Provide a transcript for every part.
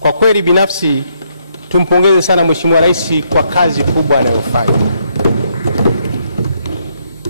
Kwa kweli binafsi tumpongeze sana Mheshimiwa Rais kwa kazi kubwa anayofanya.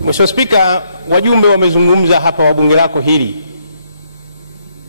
Mheshimiwa Spika, wajumbe wamezungumza hapa wa bunge lako hili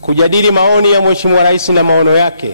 kujadili maoni ya Mheshimiwa Rais na maono yake.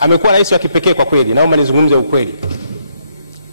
Amekuwa rais wa kipekee kwa kweli, naomba nizungumze ukweli,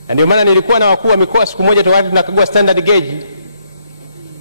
na ndio maana nilikuwa na wakuu wa mikoa siku moja tayari tunakagua standard gauge,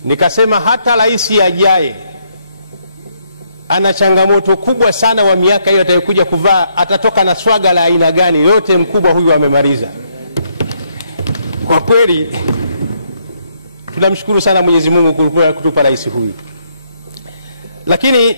nikasema hata rais ajaye ana changamoto kubwa sana wa miaka hiyo atayokuja kuvaa, atatoka na swaga la aina gani? Yote mkubwa huyu amemaliza. Kwa kweli tunamshukuru sana Mwenyezi Mungu kutupa, rais huyu, lakini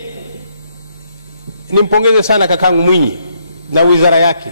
nimpongeze sana kakangu Mwinyi na wizara yake.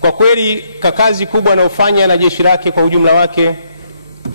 Kwa kweli kwa kazi kubwa anayofanya na jeshi lake kwa ujumla wake,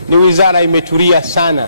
ni wizara imetulia sana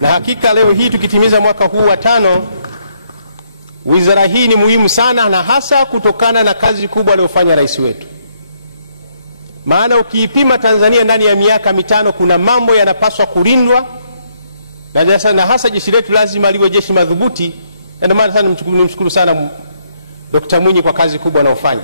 na hakika leo hii tukitimiza mwaka huu wa tano, wizara hii ni muhimu sana, na hasa kutokana na kazi kubwa aliyofanya rais wetu. Maana ukiipima Tanzania ndani ya miaka mitano, kuna mambo yanapaswa kulindwa na, na hasa jeshi letu lazima liwe jeshi madhubuti. Ndio maana sana nimshukuru sana Dkt. Mwinyi kwa kazi kubwa anayofanya.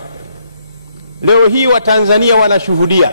Leo hii Watanzania wanashuhudia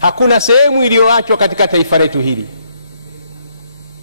hakuna sehemu iliyoachwa katika taifa letu hili.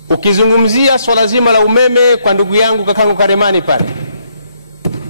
Ukizungumzia swala zima la umeme kwa ndugu yangu kakangu Karemani pale,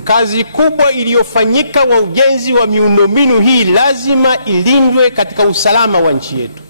kazi kubwa iliyofanyika wa ujenzi wa miundombinu hii lazima ilindwe katika usalama wa nchi yetu.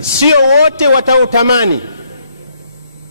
Sio wote wataotamani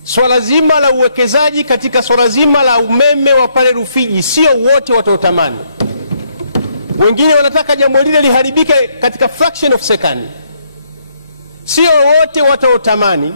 swala zima la uwekezaji katika swala zima la umeme wa pale Rufiji, sio wote wataotamani. Wengine wanataka jambo lile liharibike katika fraction of second sio wote wataotamani.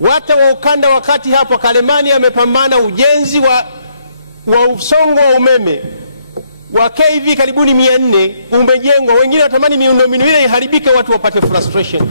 Wata wa ukanda wakati hapo Kalemani amepambana ujenzi wa, wa usongo wa umeme wa KV karibuni mia nne umejengwa. Wengine watamani miundombinu ile iharibike, watu wapate frustration.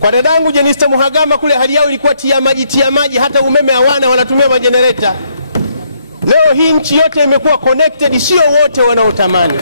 Kwa dadangu Jenista Muhagama kule, hali yao ilikuwa tia maji tia maji, hata umeme hawana, wanatumia majenereta. Leo hii nchi yote imekuwa connected, sio wote wanaotamani.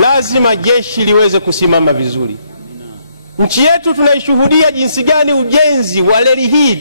Lazima jeshi liweze kusimama vizuri. Nchi yetu tunaishuhudia jinsi gani ujenzi wa reli hii.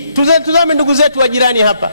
Tuzame ndugu zetu wa jirani hapa,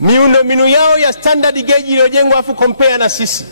miundombinu yao ya standard gauge iliyojengwa, afu kompea na sisi,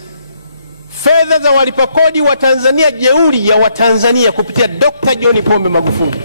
fedha za walipa kodi wa Tanzania, jeuri ya Watanzania kupitia Dr. John Pombe Magufuli.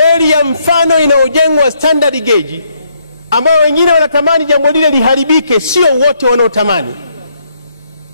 Reli ya mfano inayojengwa standard gauge, ambayo wengine wanatamani jambo lile liharibike, sio wote wanaotamani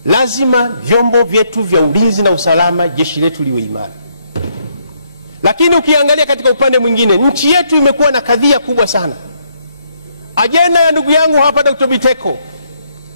lazima vyombo vyetu vya ulinzi na usalama, jeshi letu liwe imara. Lakini ukiangalia katika upande mwingine, nchi yetu imekuwa na kadhia kubwa sana. Ajenda ya ndugu yangu hapa Dr. Biteko,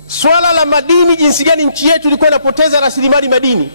swala la madini, jinsi gani nchi yetu ilikuwa inapoteza rasilimali madini,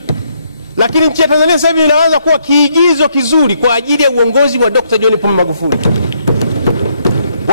lakini nchi ya Tanzania sasa hivi inaanza kuwa kiigizo kizuri kwa ajili ya uongozi wa Dr. John Pombe Magufuli.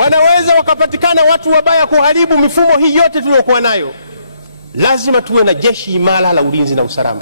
Wanaweza wakapatikana watu wabaya kuharibu mifumo hii yote tuliyokuwa nayo lazima tuwe na jeshi imara la ulinzi na usalama.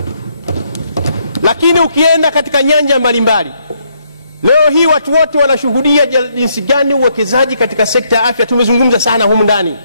Lakini ukienda katika nyanja mbalimbali, leo hii watu wote wanashuhudia jinsi gani uwekezaji katika sekta ya afya. Tumezungumza sana humu ndani,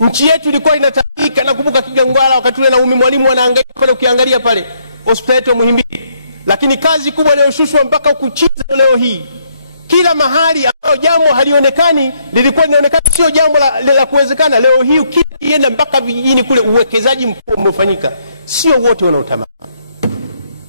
nchi yetu ilikuwa inatabika. Nakumbuka Kigangwala wakati ule na umi mwalimu anaangalia pale, ukiangalia pale hospitali yetu ya Muhimbili, lakini kazi kubwa iliyoshushwa mpaka ukuchiza leo hii kila mahali ambayo jambo halionekani lilikuwa linaonekana sio jambo la, la kuwezekana. Leo hii ukienda mpaka vijijini kule, uwekezaji mkubwa umefanyika. Sio wote wanaotamani.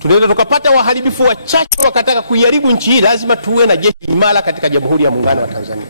Tunaweza tukapata waharibifu wachache wakataka kuiharibu nchi hii. Lazima tuwe na jeshi imara katika Jamhuri ya Muungano wa Tanzania.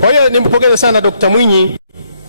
Kwa hiyo nimpongeze sana Dkt. Mwinyi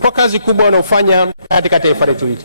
kwa kazi kubwa wanaofanya katika taifa letu hili.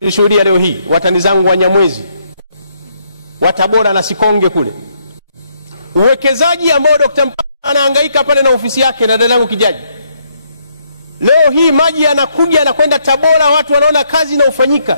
Nilishuhudia leo hii watani zangu wa Nyamwezi wa Tabora na Sikonge kule uwekezaji ambao Dr. Mpana anahangaika pale na ofisi yake na dada yangu Kijaji. Leo hii maji yanakuja yanakwenda Tabora, watu wanaona kazi inaofanyika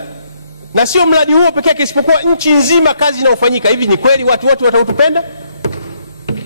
na sio mradi huo pekee yake, isipokuwa nchi nzima kazi inaofanyika Hivi ni kweli watu wote watautupenda?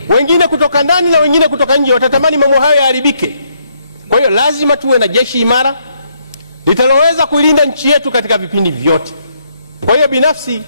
Wengine kutoka ndani na wengine kutoka nje watatamani mambo hayo yaharibike. Kwa hiyo lazima tuwe na jeshi imara litaloweza kuilinda nchi yetu katika vipindi vyote. Kwa hiyo binafsi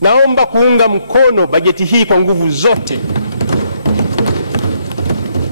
naomba kuunga mkono bajeti hii kwa nguvu zote,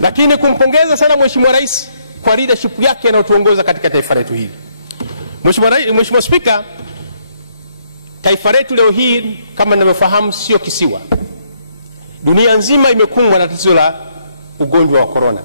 lakini kumpongeza sana Mheshimiwa Rais kwa leadership yake anayotuongoza katika taifa letu hili. Mheshimiwa Spika, taifa letu leo hii kama ninavyofahamu sio kisiwa, Dunia nzima imekumbwa na tatizo la ugonjwa wa korona.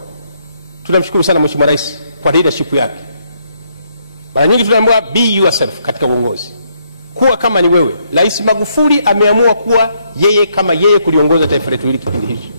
Tunamshukuru sana Mheshimiwa Rais kwa leadership yake. Mara nyingi tunaambiwa be yourself katika uongozi, kuwa kama ni wewe. Rais Magufuli ameamua kuwa yeye kama yeye kuliongoza taifa letu hili kipindi hichi.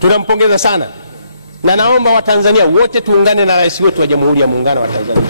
Tunampongeza sana na naomba Watanzania wote tuungane na rais wetu wa Jamhuri ya Muungano wa Tanzania.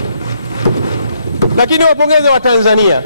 Lakini wapongeze Watanzania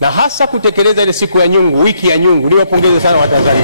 na hasa kutekeleza ile siku ya nyungu, wiki ya nyungu. Niwapongeze sana Watanzania.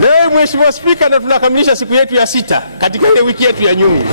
Leo Mheshimiwa Spika, na tunakamilisha siku yetu ya sita katika ile wiki yetu ya nyungu.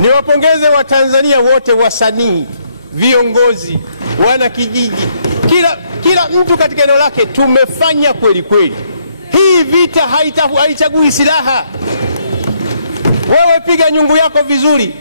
Niwapongeze Watanzania wote, wasanii, viongozi, wana kijiji, kila, kila mtu katika eneo lake. Tumefanya kweli kweli. Hii vita haichagui silaha. Wewe piga nyungu yako vizuri,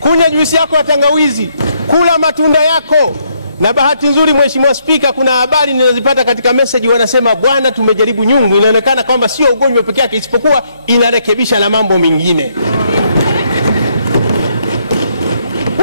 kunywa juisi yako ya tangawizi, kula matunda yako. Na bahati nzuri, Mheshimiwa Spika, kuna habari ninazipata katika meseji, wanasema bwana, tumejaribu nyungu, inaonekana kwamba sio ugonjwa peke yake, isipokuwa inarekebisha na mambo mengine.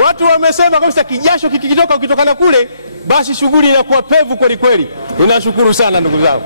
Watu wamesema kabisa kijasho kikitoka ukitokana kule, basi shughuli inakuwa pevu kweli kweli. Ninashukuru sana ndugu zangu.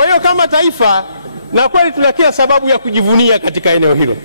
Kwa hiyo kama taifa, na kweli tuna kila sababu ya kujivunia katika eneo hilo,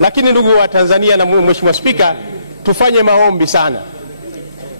lakini ndugu wa Tanzania na Mheshimiwa Spika, tufanye maombi sana.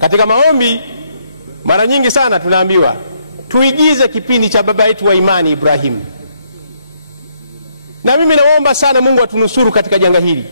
Katika maombi mara nyingi sana tunaambiwa tuigize kipindi cha baba yetu wa imani Ibrahimu, na mimi naomba sana Mungu atunusuru katika janga hili.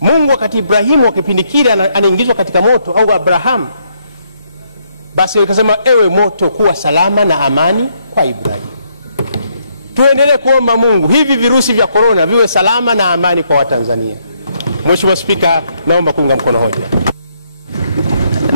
Mungu wakati Ibrahimu wa kipindi kile anaingizwa katika moto au Abrahamu, basi ikasema ewe moto, kuwa salama na amani kwa Ibrahimu. Tuendelee kuomba Mungu hivi virusi vya korona viwe salama na amani kwa Watanzania. Mheshimiwa Spika, naomba kuunga mkono hoja.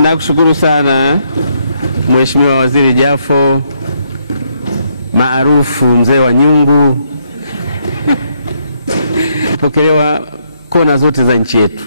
Nakushukuru sana Mheshimiwa Waziri Jafo maarufu mzee wa nyungu, pokelewa kona zote za nchi yetu.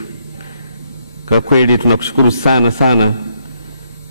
Kwa kweli tunakushukuru sana sana,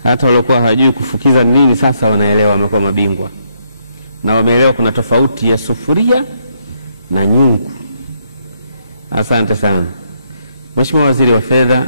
hata waliokuwa hawajui kufukiza ni nini sasa wanaelewa, wamekuwa mabingwa na wameelewa kuna tofauti ya sufuria na nyungu. Asante sana Mheshimiwa Waziri wa Fedha,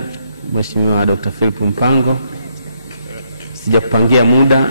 Mheshimiwa Dr. Philip Mpango, sijakupangia muda,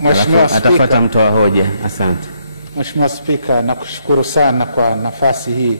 Mheshimiwa atafuata mtoa hoja. Asante. Mheshimiwa Spika, nakushukuru sana kwa nafasi hii,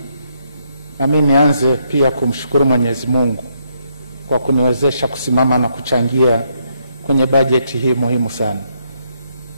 na mimi nianze pia kumshukuru Mwenyezi Mungu kwa kuniwezesha kusimama na kuchangia kwenye bajeti hii muhimu sana,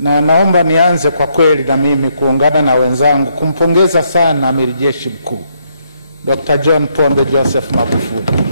na naomba nianze kwa kweli na mimi kuungana na wenzangu kumpongeza sana Amiri Jeshi Mkuu Dr. John Pombe Joseph Magufuli.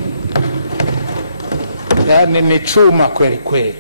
Yaani ni chuma kweli kweli,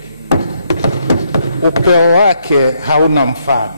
upeo wake hauna mfano.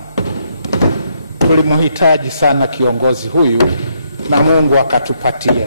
Tulimhitaji sana kiongozi huyu na Mungu akatupatia.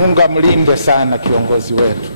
Mungu amlinde sana kiongozi wetu,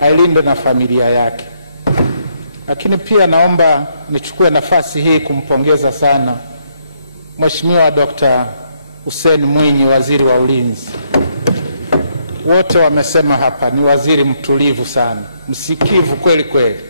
ailinde na familia yake. Lakini pia naomba nichukue nafasi hii kumpongeza sana Mheshimiwa Dkt. Hussein Mwinyi, waziri wa ulinzi. Wote wamesema hapa ni waziri mtulivu sana, msikivu kweli kweli,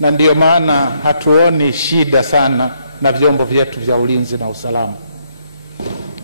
na ndiyo maana hatuoni shida sana na vyombo vyetu vya ulinzi na usalama.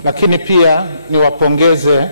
Lakini pia niwapongeze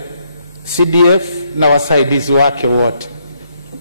CDF na wasaidizi wake wote,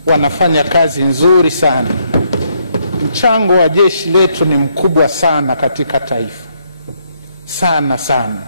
wanafanya kazi nzuri sana. Mchango wa jeshi letu ni mkubwa sana katika taifa, sana sana,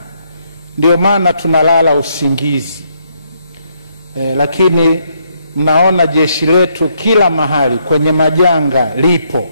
ndio maana tunalala usingizi. E, lakini mnaona jeshi letu kila mahali kwenye majanga lipo.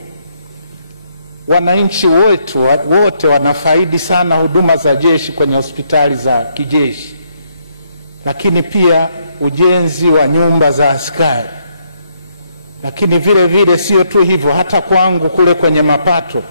Wananchi wote, wote wanafaidi sana huduma za jeshi kwenye hospitali za kijeshi, lakini pia ujenzi wa nyumba za askari. Lakini vile vile sio tu hivyo, hata kwangu kule kwenye mapato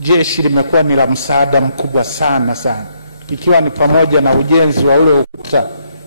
jeshi limekuwa ni la msaada mkubwa sana sana, ikiwa ni pamoja na ujenzi wa ule ukuta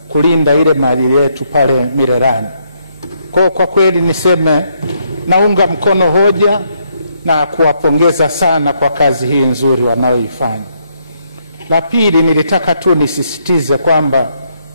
kulinda ile mali yetu pale Mirerani. Kwa kwa kweli niseme naunga mkono hoja na kuwapongeza sana kwa kazi hii nzuri wanayoifanya. La pili, nilitaka tu nisisitize kwamba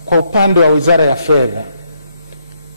kwa upande wa Wizara ya Fedha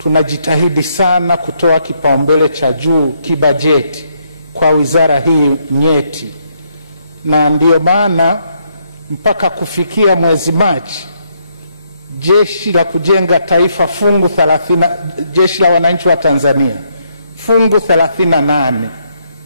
tunajitahidi sana kutoa kipaumbele cha juu kibajeti kwa wizara hii nyeti, na ndiyo maana mpaka kufikia mwezi Machi jeshi la kujenga taifa fungu 30, jeshi la wananchi wa Tanzania fungu 38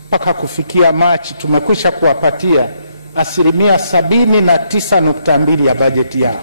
mpaka kufikia Machi tumekwisha kuwapatia asilimia sabini na tisa nukta mbili ya bajeti yao,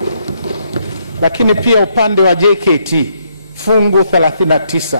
lakini pia upande wa JKT fungu 39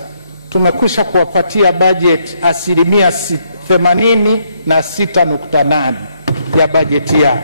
tumekwisha kuwapatia bajeti asilimia themanini na sita nukta nane ya bajeti yao,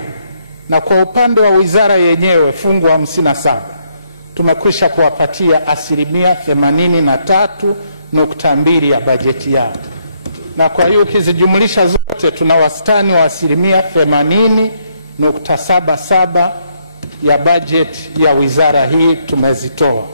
na kwa upande wa wizara yenyewe fungu 57 tumekwisha kuwapatia asilimia themanini na tatu nukta mbili ya bajeti yao, na kwa hiyo ukizijumlisha zote tuna wastani wa asilimia themanini nukta saba saba ya bajeti ya wizara hii tumezitoa,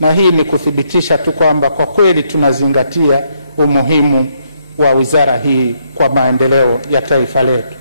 na hii ni kuthibitisha tu kwamba kwa kweli tunazingatia umuhimu wa wizara hii kwa maendeleo ya taifa letu.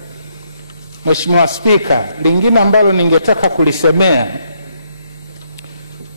Mheshimiwa Spika, lingine ambalo ningetaka kulisemea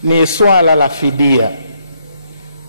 ni swala la fidia.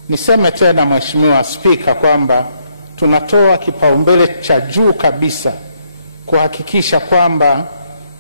Niseme tena Mheshimiwa Spika kwamba tunatoa kipaumbele cha juu kabisa kuhakikisha kwamba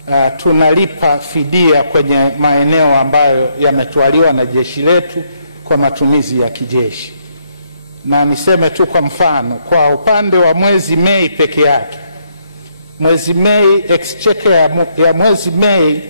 uh, tunalipa fidia kwenye maeneo ambayo yametwaliwa na jeshi letu kwa matumizi ya kijeshi. Na niseme tu kwa mfano, kwa upande wa mwezi Mei peke yake, mwezi Mei exchequer ya, mwezi Mei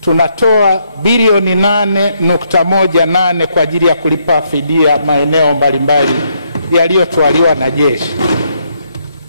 tunatoa bilioni nane nukta moja nane kwa ajili ya kulipa fidia maeneo mbalimbali yaliyotwaliwa na jeshi.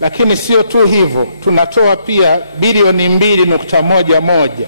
Lakini sio tu hivyo, tunatoa pia bilioni mbili nukta moja moja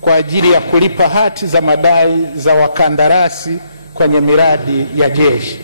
kwa ajili ya kulipa hati za madai za wakandarasi kwenye miradi ya jeshi.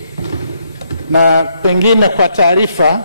Na pengine kwa taarifa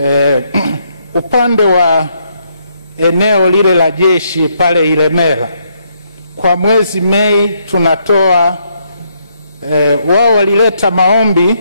eh, upande wa eneo lile la jeshi pale Ilemela kwa mwezi Mei tunatoa eh, wao walileta maombi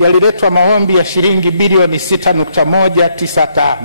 yaliletwa maombi ya shilingi bilioni 6.195.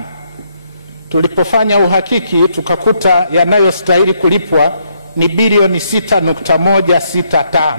Tulipofanya uhakiki tukakuta yanayostahili kulipwa ni bilioni 6.165,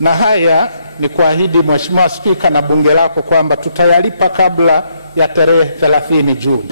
na haya ni kuahidi Mheshimiwa Spika na bunge lako kwamba tutayalipa kabla ya tarehe 30 Juni.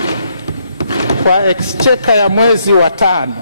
Kwa exchequer ya mwezi wa tano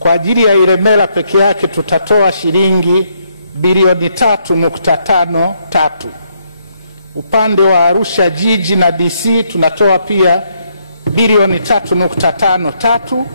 kwa ajili ya Ilemela peke yake tutatoa shilingi bilioni tatu nukta tano tatu. Upande wa Arusha jiji na DC tunatoa pia bilioni tatu nukta tano tatu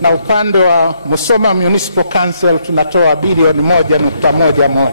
na upande wa Musoma Municipal Council tunatoa bilioni moja nukta moja moja.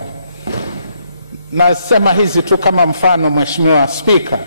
Nasema hizi tu kama mfano, Mheshimiwa Spika,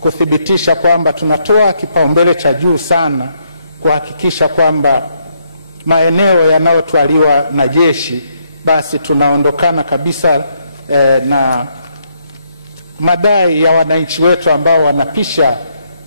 kuthibitisha kwamba tunatoa kipaumbele cha juu sana kuhakikisha kwamba maeneo yanayotwaliwa na jeshi basi tunaondokana kabisa eh, na madai ya wananchi wetu ambao wanapisha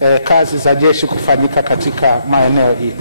eh, kazi za jeshi kufanyika katika maeneo hili.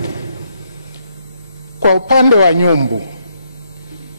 Kwa upande wa nyumbu,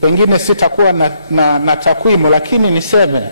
pengine sitakuwa na, na, na takwimu, lakini niseme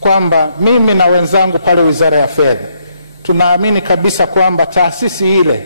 kwamba mimi na wenzangu pale Wizara ya Fedha tunaamini kabisa kwamba taasisi ile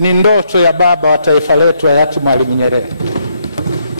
ni ndoto ya baba wa taifa letu hayati Mwalimu Nyerere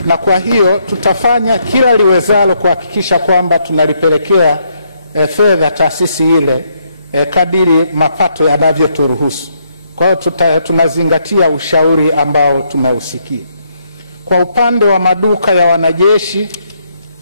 na kwa hiyo tutafanya kila liwezalo kuhakikisha kwamba tunalipelekea e, fedha taasisi ile e, kadiri mapato yanavyoturuhusu. Kwa hiyo tunazingatia ushauri ambao tumeusikia. Kwa upande wa maduka ya wanajeshi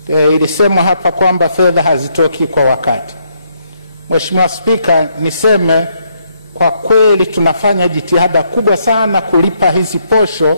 e, ilisemwa hapa kwamba fedha hazitoki kwa wakati. Mheshimiwa Spika, niseme kwa kweli tunafanya jitihada kubwa sana kulipa hizi posho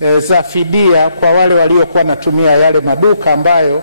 e, za fidia kwa wale waliokuwa wanatumia yale maduka ambayo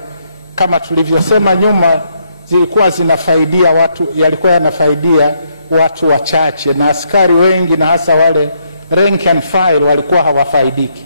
kama tulivyosema nyuma zilikuwa zinafaidia watu, yalikuwa yanafaidia watu wachache, na askari wengi na hasa wale rank and file walikuwa hawafaidiki,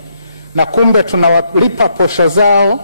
na kumbe tunawalipa posho zao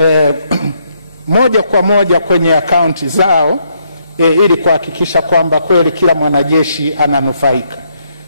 e, moja kwa moja kwenye akaunti zao e, ili kuhakikisha kwamba kweli kila mwanajeshi ananufaika,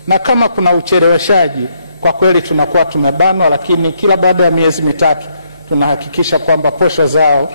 na kama kuna ucheleweshaji kwa kweli tunakuwa tumebanwa, lakini kila baada ya miezi mitatu tunahakikisha kwamba posho zao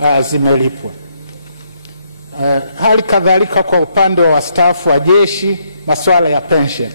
uh, zimelipwa. Uh, hali kadhalika kwa upande wa wastaafu wa jeshi, masuala ya pension,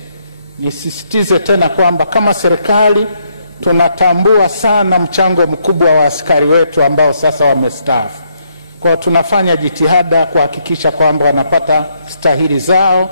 nisisitize tena kwamba kama serikali tunatambua sana mchango mkubwa wa askari wetu ambao sasa wamestaafu. Kwa tunafanya jitihada kuhakikisha kwamba wanapata stahili zao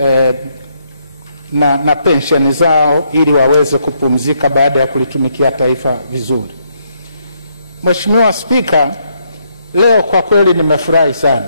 eh, na, na pensheni zao ili waweze kupumzika baada ya kulitumikia taifa vizuri. Mheshimiwa Spika, leo kwa kweli nimefurahi sana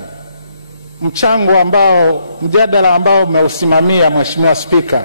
mchango ambao mjadala ambao umeusimamia Mheshimiwa Spika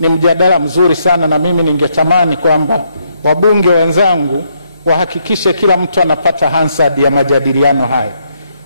ni mjadala mzuri sana, na mimi ningetamani kwamba wabunge wenzangu wahakikishe kila mtu anapata Hansard ya majadiliano haya.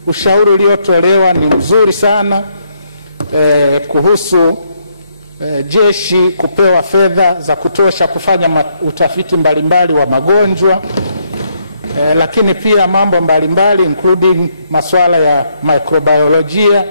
Ushauri uliotolewa ni mzuri sana eh, kuhusu eh, jeshi kupewa fedha za kutosha kufanya ma- utafiti mbalimbali wa magonjwa. Eh, lakini pia mambo mbalimbali including masuala ya microbiolojia,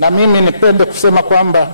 na mimi nipende kusema kwamba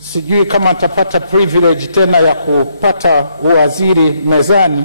sijui kama nitapata privilege tena ya kupata uwaziri mezani,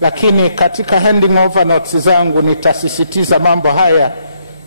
lakini katika handing over notes zangu nitasisitiza mambo haya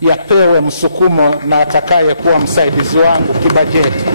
yapewe msukumo na atakaye kuwa msaidizi wangu kibajeti.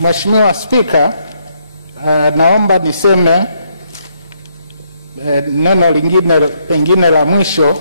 Mheshimiwa Spika, uh, naomba niseme eh, neno lingine pengine la mwisho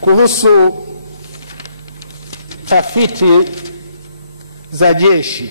kuhusu tafiti za jeshi.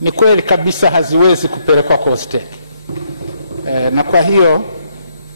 Ni kweli kabisa haziwezi kupelekwa COSTECH e, na kwa hiyo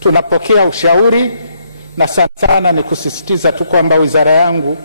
tunapokea ushauri na sana sana ni kusisitiza tu kwamba wizara yangu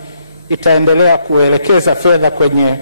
itaendelea kuelekeza fedha kwenye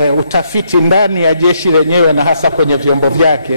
e, utafiti ndani ya jeshi lenyewe na hasa kwenye vyombo vyake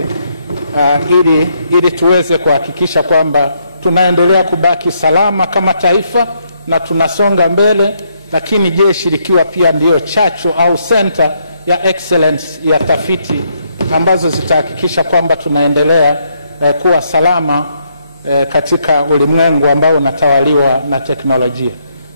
uh, ili, ili tuweze kuhakikisha kwamba tunaendelea kubaki salama kama taifa na tunasonga mbele, lakini jeshi likiwa pia ndiyo chacho au center ya excellence ya tafiti ambazo zitahakikisha kwamba tunaendelea eh, kuwa salama eh, katika ulimwengu ambao unatawaliwa na teknolojia.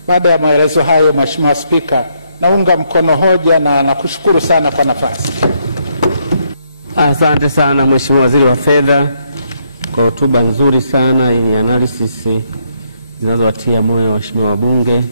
Baada ya maelezo hayo, Mheshimiwa Spika, naunga mkono hoja na nakushukuru sana kwa nafasi. Asante sana Mheshimiwa Waziri wa Fedha kwa hotuba nzuri sana yenye analysis zinazowatia moyo waheshimiwa wabunge,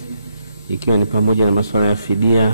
ikiwa ni pamoja na masuala ya fidia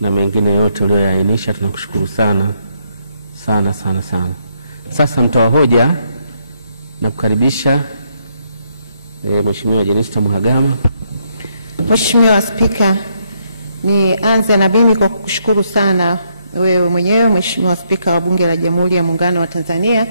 na mengine yote uliyoyaainisha. Tunakushukuru sana sana sana sana. Sasa mtoa hoja na kukaribisha e, Mheshimiwa Jenista Mhagama. Mheshimiwa Spika, nianze na mimi kwa kukushukuru sana wewe mwenyewe Mheshimiwa Spika wa Bunge la Jamhuri ya Muungano wa Tanzania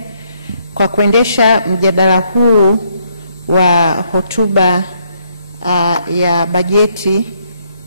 kwa kuendesha mjadala huu wa hotuba uh, ya bajeti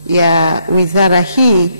ya wizara hii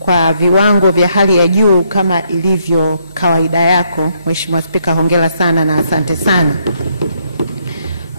kwa viwango vya hali ya juu kama ilivyo kawaida yako. Mheshimiwa Spika, hongera sana na asante sana.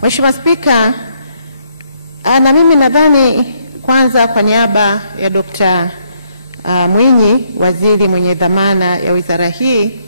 Mheshimiwa Spika, Ah, na mimi nadhani kwanza kwa niaba ya Dr. uh, Mwinyi, waziri mwenye dhamana ya wizara hii,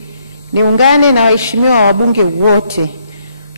niungane na waheshimiwa wabunge wote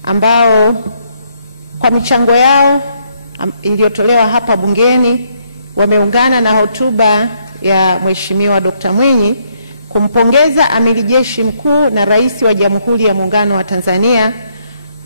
ambao kwa michango yao iliyotolewa hapa bungeni wameungana na hotuba ya Mheshimiwa Dr. Mwinyi kumpongeza amiri jeshi mkuu na rais wa Jamhuri ya Muungano wa Tanzania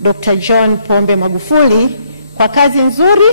Dr. John Pombe Magufuli kwa kazi nzuri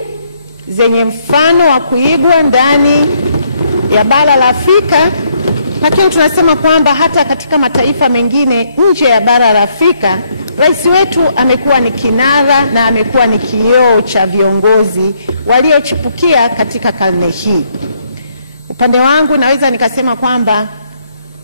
zenye mfano wa kuigwa ndani ya bara la Afrika, lakini tunasema kwamba hata katika mataifa mengine nje ya bara la Afrika, rais wetu amekuwa ni kinara na amekuwa ni kioo cha viongozi waliochipukia katika karne hii. Upande wangu naweza nikasema kwamba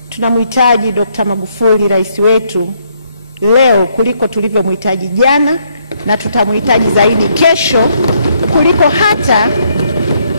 tunamhitaji Dr. Magufuli rais wetu leo kuliko tulivyomhitaji jana, na tutamhitaji zaidi kesho kuliko hata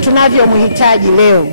tunavyomhitaji leo.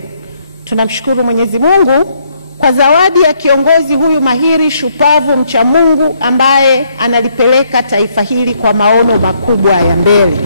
Tunamshukuru Mwenyezi Mungu kwa zawadi ya kiongozi huyu mahiri, shupavu, mcha Mungu ambaye analipeleka taifa hili kwa maono makubwa ya mbele.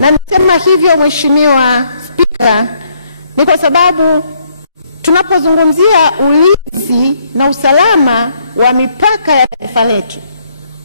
Na nasema hivyo Mheshimiwa Spika, ni kwa sababu tunapozungumzia ulinzi na usalama wa mipaka ya taifa letu,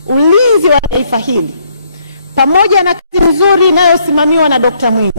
ulinzi wa taifa hili pamoja na kazi nzuri inayosimamiwa na Dkt. Mwinyi,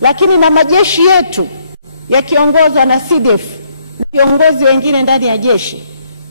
lakini na majeshi yetu yakiongozwa na CDF na viongozi wengine ndani ya jeshi,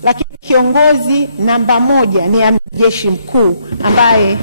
lakini kiongozi namba moja ni amiri jeshi mkuu ambaye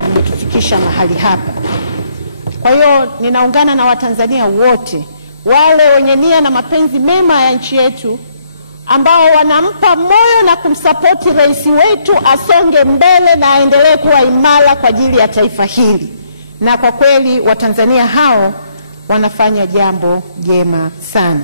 ametufikisha mahali hapa. Kwa hiyo ninaungana na Watanzania wote wale wenye nia na mapenzi mema ya nchi yetu ambao wanampa moyo na kumsapoti rais wetu asonge mbele na aendelee kuwa imara kwa ajili ya taifa hili. Na kwa kweli Watanzania hao wanafanya jambo jema sana.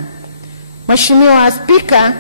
Mheshimiwa Spika,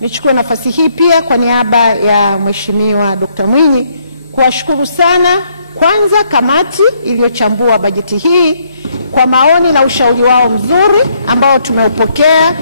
nichukue nafasi hii pia kwa niaba ya Mheshimiwa Dkt. Mwinyi kuwashukuru sana kwanza kamati iliyochambua bajeti hii kwa maoni na ushauri wao mzuri ambao tumeupokea,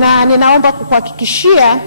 na ninaomba kukuhakikishia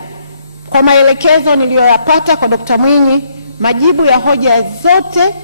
kwa maelekezo niliyoyapata kwa Dkt. Mwinyi, majibu ya hoja zote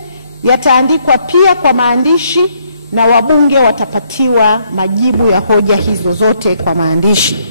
yataandikwa pia kwa maandishi na wabunge watapatiwa majibu ya hoja hizo zote kwa maandishi.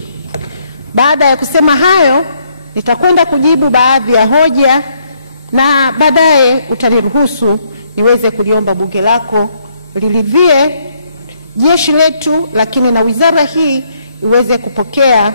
Baada ya kusema hayo, nitakwenda kujibu baadhi ya hoja na baadaye utaniruhusu niweze kuliomba bunge lako liridhie jeshi letu, lakini na wizara hii iweze kupokea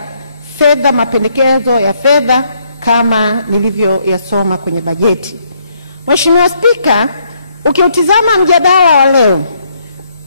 fedha, mapendekezo ya fedha kama nilivyoyasoma kwenye bajeti. Mheshimiwa Spika, ukiutizama mjadala wa leo,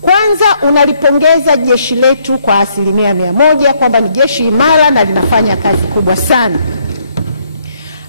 kwanza unalipongeza jeshi letu kwa asilimia mia moja kwamba ni jeshi imara na linafanya kazi kubwa sana,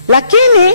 lakini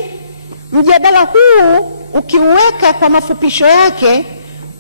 mjadala huu ukiuweka kwa mafupisho yake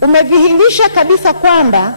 umedhihirisha kabisa kwamba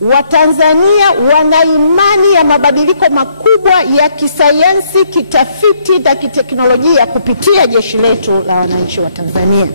Watanzania wana imani ya mabadiliko makubwa ya kisayansi, kitafiti na kiteknolojia kupitia jeshi letu la wananchi wa Tanzania.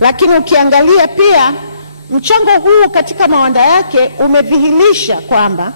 Lakini ukiangalia pia mchango huu katika mawanda yake umedhihirisha kwamba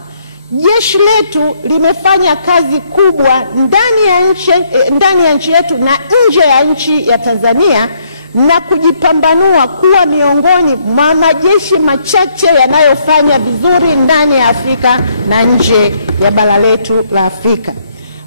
jeshi letu limefanya kazi kubwa ndani ya nchi, eh, ndani ya nchi yetu na nje ya nchi ya Tanzania na kujipambanua kuwa miongoni mwa majeshi machache yanayofanya vizuri ndani ya Afrika na nje ya bara letu la Afrika.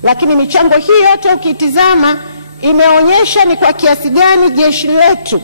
Lakini michango hii yote ukitizama imeonyesha ni kwa kiasi gani jeshi letu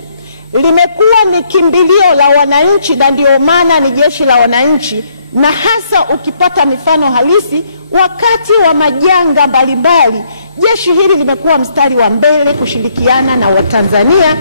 limekuwa ni kimbilio la wananchi, na ndio maana ni jeshi la wananchi, na hasa ukipata mifano halisi wakati wa majanga mbalimbali, jeshi hili limekuwa mstari wa mbele kushirikiana na Watanzania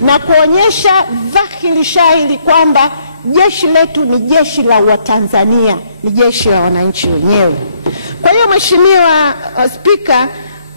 na kuonyesha dhahiri shahiri kwamba jeshi letu ni jeshi la Watanzania, ni jeshi la wananchi wenyewe. Kwa hiyo Mheshimiwa uh, Spika,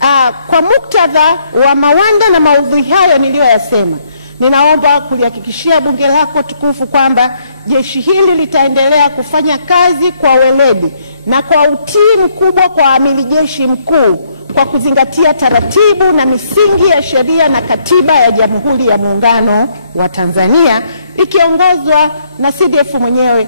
uh, kwa muktadha wa mawanda na maudhui hayo niliyoyasema ninaomba kulihakikishia bunge lako tukufu kwamba jeshi hili litaendelea kufanya kazi kwa weledi na kwa utii mkubwa kwa amiri jeshi mkuu kwa kuzingatia taratibu na misingi ya sheria na katiba ya Jamhuri ya Muungano wa Tanzania ikiongozwa na CDF mwenyewe,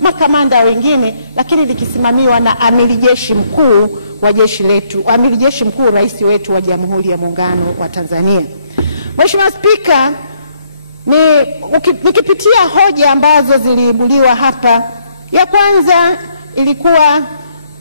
makamanda wengine, lakini likisimamiwa na amiri jeshi mkuu wa jeshi letu, amiri jeshi mkuu rais wetu wa Jamhuri ya Muungano wa Tanzania. Mheshimiwa Spika, ni nikipitia hoja ambazo ziliibuliwa hapa, ya kwanza ilikuwa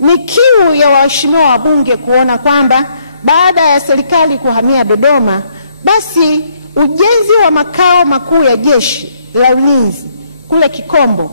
ni kiu ya waheshimiwa wabunge kuona kwamba baada ya serikali kuhamia Dodoma, basi ujenzi wa makao makuu ya jeshi la ulinzi kule Kikombo,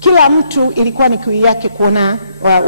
kila mtu ilikuwa ni kiu yake kuona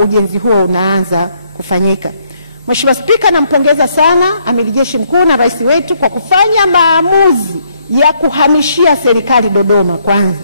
ujenzi huo unaanza kufanyika. Mheshimiwa Spika, nampongeza sana amiri jeshi mkuu na rais wetu kwa kufanya maamuzi ya kuhamishia serikali Dodoma kwanza,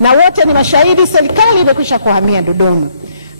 na wote ni mashahidi, serikali imekwisha kuhamia Dodoma.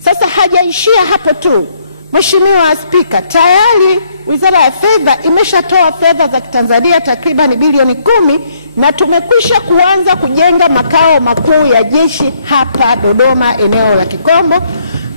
Sasa hajaishia hapo tu, Mheshimiwa Spika, tayari Wizara ya Fedha imeshatoa fedha za Kitanzania takriban bilioni kumi na tumekwisha kuanza kujenga makao makuu ya jeshi hapa Dodoma, eneo la Kikombo,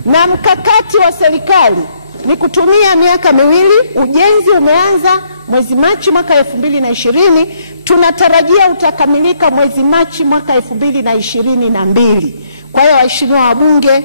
na mkakati wa serikali ni kutumia miaka miwili. Ujenzi umeanza mwezi Machi mwaka elfu mbili na ishirini tunatarajia utakamilika mwezi Machi mwaka elfu mbili na ishirini na mbili. Kwa hiyo waheshimiwa wabunge,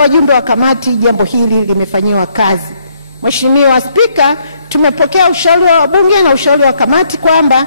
wajumbe wa kamati, jambo hili limefanyiwa kazi. Mheshimiwa Spika, tumepokea ushauri wa wabunge na ushauri wa kamati kwamba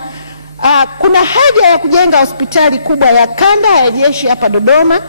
uh, kuna haja ya kujenga hospitali kubwa ya kanda ya jeshi hapa Dodoma,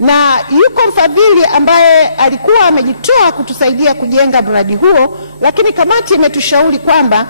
na yuko mfadhili ambaye alikuwa amejitoa kutusaidia kujenga mradi huo, lakini kamati imetushauri kwamba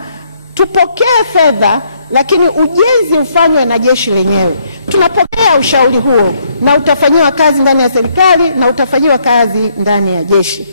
tupokee fedha lakini ujenzi ufanywe na jeshi lenyewe. Tunapokea ushauri huo na utafanyiwa kazi ndani ya serikali na utafanyiwa kazi ndani ya jeshi.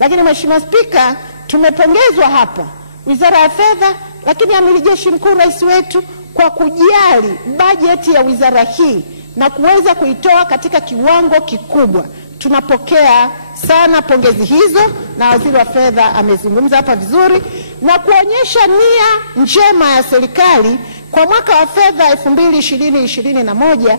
Lakini Mheshimiwa Spika, tumepongezwa hapa Wizara ya Fedha, lakini amiri jeshi mkuu rais wetu kwa kujali bajeti ya wizara hii na kuweza kuitoa katika kiwango kikubwa. Tunapokea sana pongezi hizo, na waziri wa fedha amezungumza hapa vizuri na kuonyesha nia njema ya serikali kwa mwaka wa fedha 2020 2021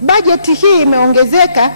bajeti hii imeongezeka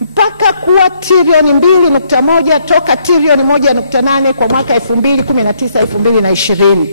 mpaka kuwa trilioni mbili nukta moja toka trilioni moja nukta nane kwa mwaka 2019 2020.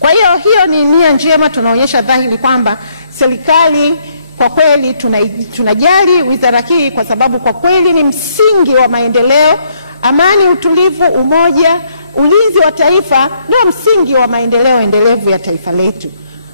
Kwa hiyo hiyo ni nia njema, tunaonyesha dhahiri kwamba serikali kwa kweli tuna- tunajali wizara hii kwa sababu kwa kweli ni msingi wa maendeleo. Amani, utulivu, umoja, ulinzi wa taifa ndio msingi wa maendeleo endelevu ya taifa letu.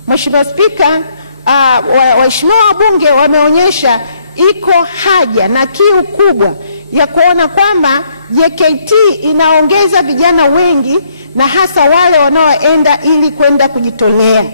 Mheshimiwa Spika, uh, waheshimiwa wabunge wameonyesha iko haja na kiu kubwa ya kuona kwamba JKT inaongeza vijana wengi na hasa wale wanaoenda ili kwenda kujitolea,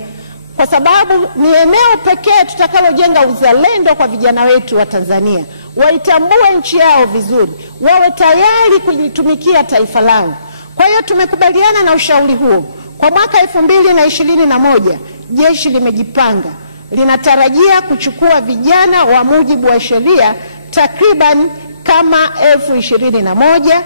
kwa sababu ni eneo pekee tutakalojenga uzalendo kwa vijana wetu wa Tanzania, waitambue nchi yao vizuri, wawe tayari kulitumikia taifa lao. Kwa hiyo tumekubaliana na ushauri huo. Kwa mwaka elfu mbili na ishirini na moja jeshi limejipanga, linatarajia kuchukua vijana wa mujibu wa sheria takriban kama elfu ishirini na moja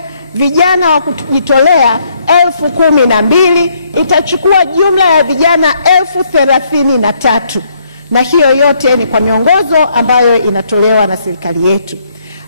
vijana wa kujitolea elfu kumi na mbili itachukua jumla ya vijana elfu thelathini na tatu na hiyo yote ni kwa miongozo ambayo inatolewa na serikali yetu.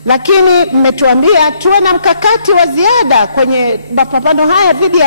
Lakini mmetuambia tuwe na mkakati wa ziada kwenye mapambano haya dhidi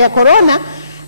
ya korona.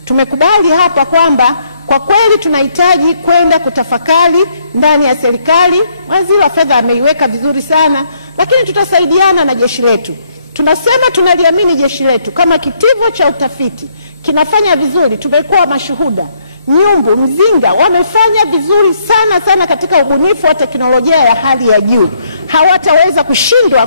Tumekubali hapa kwamba kwa kweli tunahitaji kwenda kutafakari ndani ya serikali. Waziri wa fedha ameiweka vizuri sana, lakini tutasaidiana na jeshi letu. Tunasema tunaliamini jeshi letu kama kitivo cha utafiti kinafanya vizuri. Tumekuwa mashuhuda Nyumbu, Mzinga wamefanya vizuri sana sana katika ubunifu wa teknolojia ya hali ya juu. Hawataweza kushindwa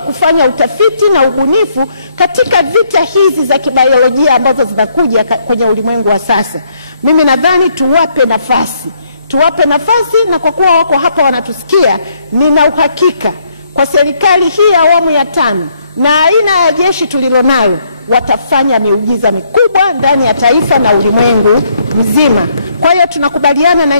kufanya utafiti na ubunifu katika vita hizi za kibiolojia ambazo zinakuja kwenye ulimwengu wa sasa. Mimi nadhani tuwape nafasi, tuwape nafasi, na kwa kuwa wako hapa wanatusikia, nina uhakika kwa serikali hii ya awamu ya tano na aina ya jeshi tulilonayo watafanya miujiza mikubwa ndani ya taifa na ulimwengu mzima. Kwa hiyo tunakubaliana na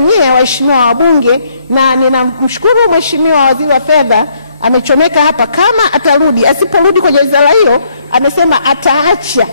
nyie waheshimiwa wabunge, na ninamshukuru Mheshimiwa Waziri wa Fedha amechomeka hapa, kama atarudi, asiporudi kwenye wizara hiyo, amesema ataacha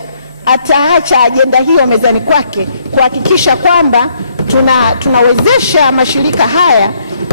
ataacha ajenda hiyo mezani kwake kuhakikisha kwamba tuna, tunawezesha mashirika haya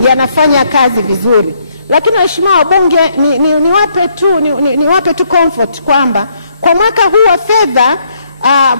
yanafanya kazi vizuri. Lakini waheshimiwa wabunge, niwape ni, ni tu, ni, ni, niwape tu comfort kwamba kwa mwaka huu wa fedha uh,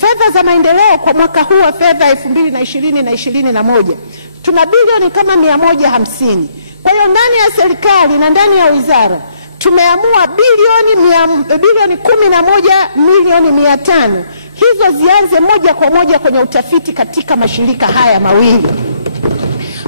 fedha za maendeleo kwa mwaka huu wa fedha elfu mbili na ishirini na ishirini na moja tuna bilioni kama mia moja hamsini. Kwa hiyo ndani ya serikali na ndani ya wizara tumeamua bilioni mia, bilioni kumi na moja milioni mia tano hizo zianze moja kwa moja kwenye utafiti katika mashirika haya mawili.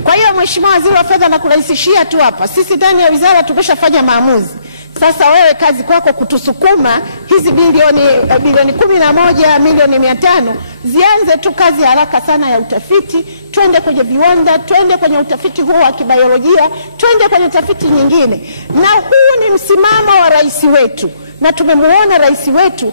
Kwa hiyo Mheshimiwa Waziri wa Fedha, nakurahisishia tu hapa, sisi ndani ya wizara tumeshafanya maamuzi. Sasa wewe kazi kwako kutusukuma hizi bilioni eh, bilioni kumi na moja milioni mia tano zianze tu kazi haraka sana ya utafiti, twende kwenye viwanda, twende kwenye utafiti huo wa kibayolojia, twende kwenye tafiti nyingine, na huu ni msimamo wa rais wetu, na tumemwona rais wetu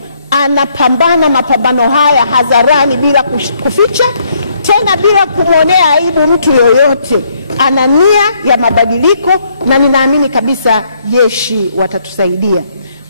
anapambana mapambano haya hadharani bila kuficha tena bila kumwonea aibu mtu yoyote. Ana nia ya mabadiliko na ninaamini kabisa jeshi watatusaidia.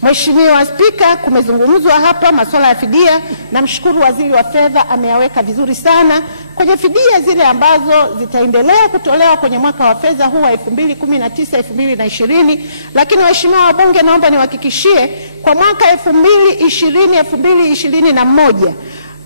Mheshimiwa Spika, kumezungumzwa hapa masuala ya fidia. Namshukuru Waziri wa Fedha ameyaweka vizuri sana kwenye fidia zile ambazo zitaendelea kutolewa kwenye mwaka wa fedha huu wa 2019 2020. Lakini waheshimiwa wabunge, naomba niwahakikishie kwa mwaka 2020 2021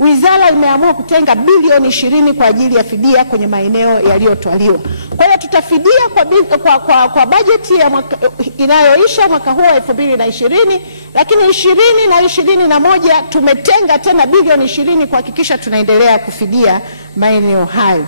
Wizara imeamua kutenga bilioni ishirini kwa ajili ya fidia kwenye maeneo yaliyotwaliwa. Kwa hiyo tutafidia kwa, kwa, kwa, kwa bajeti ya mwaka, inayoisha mwaka huu wa elfu mbili na ishirini, lakini ishirini na ishirini na moja tumetenga tena bilioni ishirini kuhakikisha tunaendelea kufidia maeneo hayo.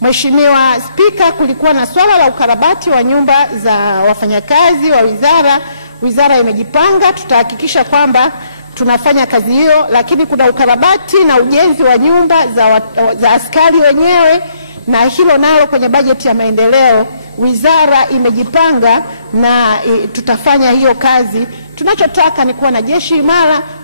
Mheshimiwa Spika, kulikuwa na swala la ukarabati wa nyumba za wafanyakazi wa wizara. Wizara imejipanga, tutahakikisha kwamba tunafanya kazi hiyo, lakini kuna ukarabati na ujenzi wa nyumba za, wa, za askari wenyewe, na hilo nalo kwenye bajeti ya maendeleo wizara imejipanga na i, tutafanya hiyo kazi. Tunachotaka ni kuwa na jeshi imara,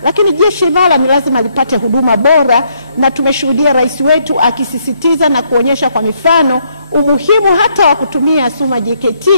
lakini jeshi imara ni lazima lipate huduma bora, na tumeshuhudia rais wetu akisisitiza na kuonyesha kwa mifano umuhimu hata wa kutumia SUMA JKT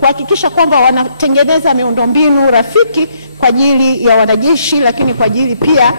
kuhakikisha kwamba wanatengeneza miundombinu rafiki kwa ajili ya wanajeshi, lakini kwa ajili pia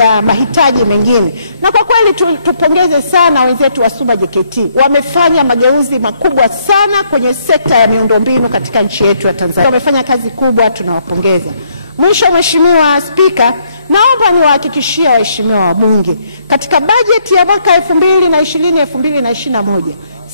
ya mahitaji mengine. Na kwa kweli tu, tupongeze sana wenzetu wa SUMA JKT, wamefanya mageuzi makubwa sana kwenye sekta ya miundombinu katika nchi yetu ya Tanzania. Wamefanya kazi kubwa, tunawapongeza. Mwisho, Mheshimiwa Spika, naomba niwahakikishie waheshimiwa wabunge, katika bajeti ya mwaka 2020 2021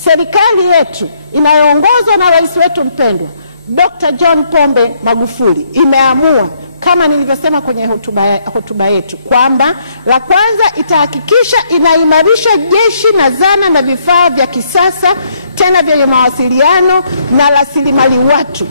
serikali yetu inayoongozwa na rais wetu mpendwa Dr. John Pombe Magufuli imeamua kama nilivyosema kwenye hotuba, hotuba yetu kwamba la kwanza itahakikisha inaimarisha jeshi na zana na vifaa vya kisasa tena vyenye mawasiliano na rasilimali watu.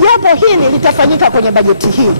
Jambo hili litafanyika kwenye bajeti hii,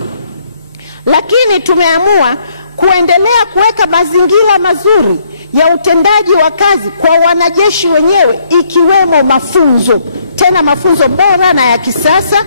lakini tumeamua kuendelea kuweka mazingira mazuri ya utendaji wa kazi kwa wanajeshi wenyewe, ikiwemo mafunzo, tena mafunzo bora na ya kisasa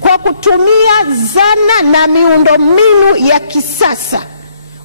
kwa kutumia zana na miundombinu ya kisasa.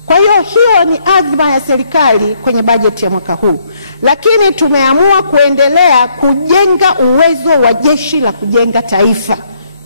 Kwa hiyo hiyo ni azma ya serikali kwenye bajeti ya mwaka huu, lakini tumeamua kuendelea kujenga uwezo wa jeshi la kujenga taifa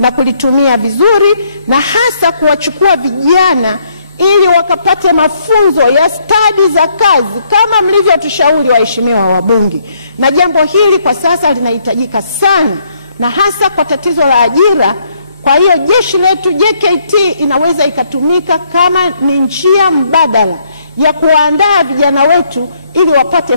na kulitumia vizuri, na hasa kuwachukua vijana ili wakapate mafunzo ya stadi za kazi kama mlivyotushauri waheshimiwa wabunge, na jambo hili kwa sasa linahitajika sana, na hasa kwa tatizo la ajira. Kwa hiyo jeshi letu JKT inaweza ikatumika kama ni njia mbadala ya kuwaandaa vijana wetu ili wapate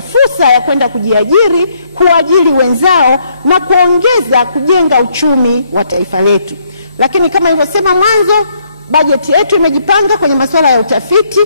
fursa ya kwenda kujiajiri, kuajiri wenzao na kuongeza kujenga uchumi wa taifa letu. Lakini kama nilivyosema mwanzo, bajeti yetu imejipanga kwenye masuala ya utafiti,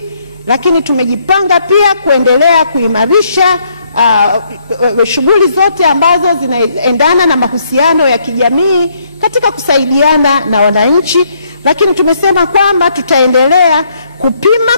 lakini tumejipanga pia kuendelea kuimarisha uh, shughuli zote ambazo zinaendana na mahusiano ya kijamii katika kusaidiana na wananchi, lakini tumesema kwamba tutaendelea kupima,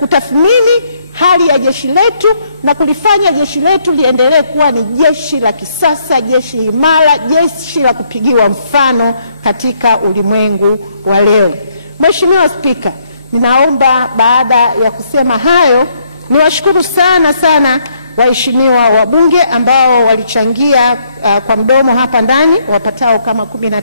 kutathmini hali ya jeshi letu na kulifanya jeshi letu liendelee kuwa ni jeshi la kisasa, jeshi imara, jeshi la kupigiwa mfano katika ulimwengu wa leo. Mheshimiwa Spika, ninaomba baada ya kusema hayo niwashukuru sana sana waheshimiwa wabunge ambao walichangia uh, kwa mdomo hapa ndani wapatao kama kumi na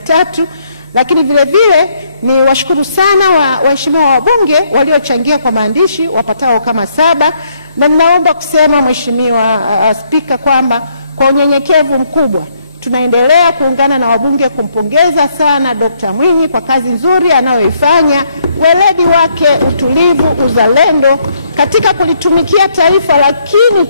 tatu, lakini vile vile ni washukuru sana waheshimiwa wa wabunge waliochangia kwa maandishi wapatao kama saba, na ninaomba kusema Mheshimiwa uh, Spika kwamba kwa unyenyekevu mkubwa tunaendelea kuungana na wabunge kumpongeza sana Dr. Mwinyi kwa kazi nzuri anayoifanya, weledi wake, utulivu, uzalendo katika kulitumikia taifa, lakini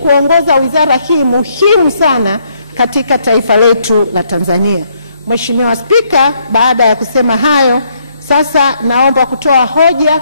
kuongoza wizara hii muhimu sana katika taifa letu la Tanzania. Mheshimiwa Spika, baada ya kusema hayo, sasa naomba kutoa hoja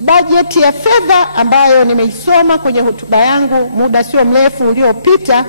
bajeti ya fedha ambayo nimeisoma kwenye hotuba yangu muda sio mrefu uliopita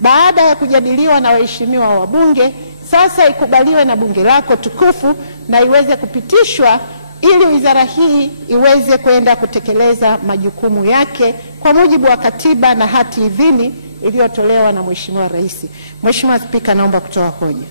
baada ya kujadiliwa na waheshimiwa wabunge, sasa ikubaliwe na bunge lako tukufu na iweze kupitishwa ili wizara hii iweze kwenda kutekeleza majukumu yake kwa mujibu wa katiba na hati idhini iliyotolewa na Mheshimiwa Rais. Mheshimiwa Spika, naomba kutoa hoja.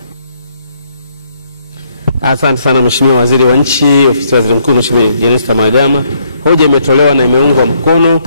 Asante sana Mheshimiwa Waziri wa Nchi, Ofisi ya Waziri Mkuu, Mheshimiwa Jenista Mhagama. Hoja imetolewa na imeungwa mkono.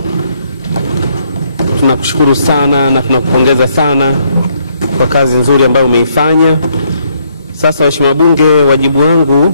Tunakushukuru sana na tunakupongeza sana kwa kazi nzuri ambayo umeifanya. Sasa waheshimiwa wabunge, wajibu wangu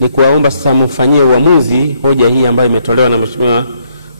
ni kuwaomba sasa mfanyie uamuzi hoja hii ambayo imetolewa na Mheshimiwa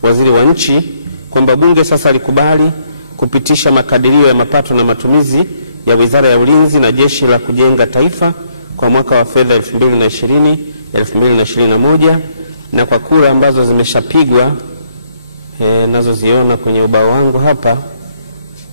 Waziri wa Nchi kwamba bunge sasa likubali kupitisha makadirio ya mapato na matumizi ya Wizara ya Ulinzi na Jeshi la Kujenga Taifa kwa mwaka wa fedha 2020 2021 na kwa kura ambazo zimeshapigwa e, nazoziona kwenye ubao wangu hapa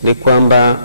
ni kwamba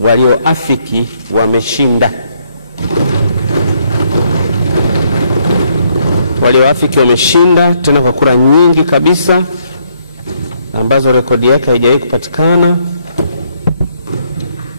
walioafiki wameshinda. Walioafiki wameshinda tena kwa kura nyingi kabisa ambazo rekodi yake haijawahi kupatikana.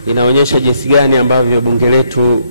Inaonyesha jinsi gani ambavyo bunge letu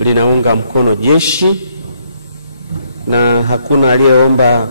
linaunga mkono jeshi na hakuna aliyeomba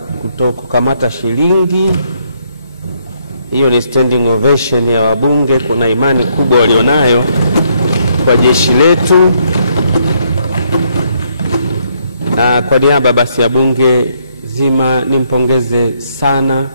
kukamata shilingi. Hiyo ni standing ovation ya wabunge. Kuna imani kubwa walionayo kwa jeshi letu, na kwa niaba basi ya bunge zima nimpongeze sana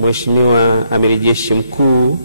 Mheshimiwa Amiri Jeshi Mkuu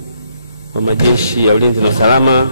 wa Majeshi ya Ulinzi na Usalama,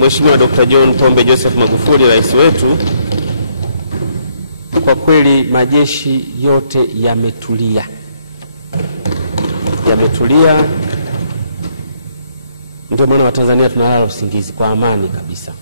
Mheshimiwa Dr. John Pombe Joseph Magufuli, rais wetu. Kwa kweli majeshi yote yametulia, yametulia, ndio maana Watanzania tunalala usingizi kwa amani kabisa.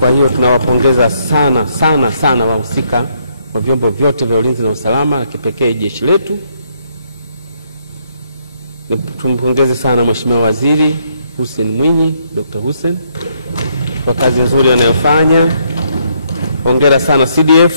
Kwa hiyo tunawapongeza sana sana sana wahusika wa vyombo vyote vya ulinzi na usalama na kipekee jeshi letu. Tumpongeze sana Mheshimiwa Waziri Hussein Mwinyi, Dr. Hussein kwa kazi nzuri anayofanya. Hongera sana CDF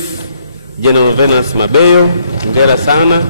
General Venance Mabeyo, hongera sana.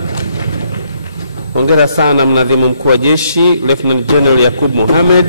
Hongera sana mnadhimu mkuu wa jeshi Lieutenant General Yakub Mohamed,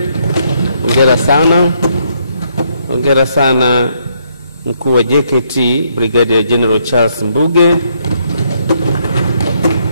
hongera sana. Hongera sana mkuu wa JKT Brigadier General Charles Mbuge,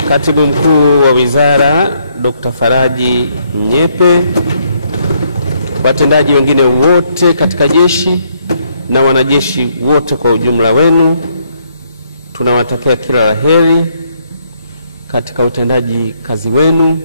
katibu mkuu wa wizara Dr. Faraji Mnyepe, watendaji wengine wote katika jeshi na wanajeshi wote kwa ujumla wenu, tunawatakia kila la heri katika utendaji kazi wenu.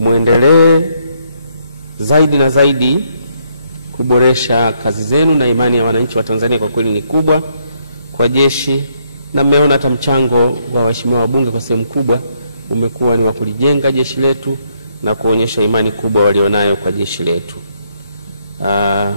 Mwendelee zaidi na zaidi kuboresha kazi zenu, na imani ya wananchi wa Tanzania kwa kweli ni kubwa kwa jeshi, na mmeona hata mchango wa waheshimiwa wabunge kwa sehemu kubwa umekuwa ni wa kulijenga jeshi letu na kuonyesha imani kubwa walionayo kwa jeshi letu. Aa,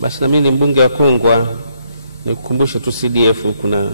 basi na mimi ni mbunge wa Kongwa, nikukumbushe tu CDF, kuna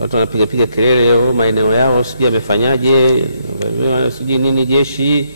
watu wanapigapiga kelele maeneo yao sijui amefanyaje sijui nini. Jeshi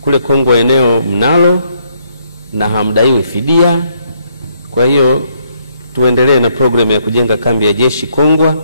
kule Kongwa eneo mnalo na hamdaiwi fidia. Kwa hiyo tuendelee na programu ya kujenga kambi ya jeshi Kongwa,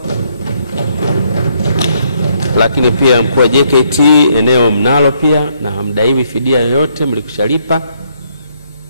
lakini pia mkuu wa JKT eneo mnalo pia na hamdaiwi fidia yoyote, mlikushalipa.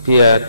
Pia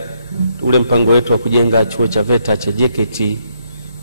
ule mpango wetu wa kujenga chuo cha VETA cha JKT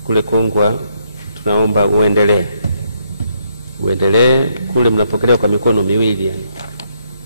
kule Kongwa tunaomba uendelee, uendelee kule, mnapokelewa kwa mikono miwili yani.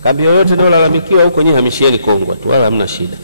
Kambi yoyote inayolalamikiwa huko nyinyi hamishieni Kongwa tu, wala hamna shida,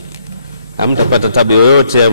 hamtapata tabu yoyote ya,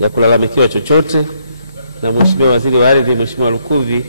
ya kulalamikiwa chochote. Na Mheshimiwa Waziri wa Ardhi, Mheshimiwa Lukuvi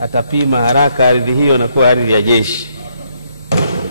atapima haraka ardhi hiyo na kuwa ardhi ya jeshi.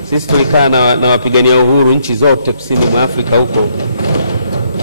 Sisi tulikaa na, na wapigania uhuru nchi zote kusini mwa Afrika huko,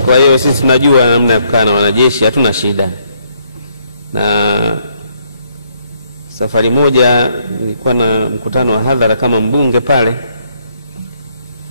kwa hiyo sisi tunajua namna ya kukaa na wanajeshi, hatuna shida. Na safari moja nilikuwa na mkutano wa hadhara kama mbunge pale.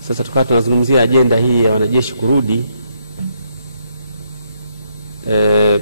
Sasa tukawa tunazungumzia ajenda hii ya wanajeshi kurudi e,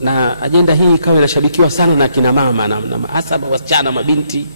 na ajenda hii ikawa inashabikiwa sana na kina mama na, na hasa wasichana mabinti,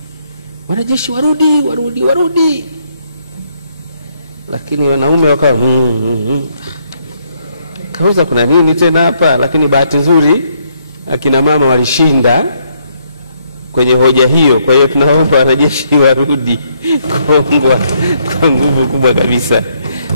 wanajeshi warudi, warudi, warudi, lakini wanaume wakawa mm, mm, mm. Kauza kuna nini tena hapa? Lakini bahati nzuri akina mama walishinda kwenye hoja hiyo. Kwa hiyo tunaomba wanajeshi warudi Kongwa kwa nguvu kubwa kabisa,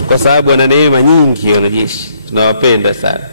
kwa sababu wana neema nyingi wanajeshi, tunawapenda sana.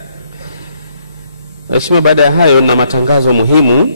Mheshimiwa, baada ya hayo na matangazo muhimu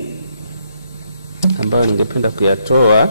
ambayo ningependa kuyatoa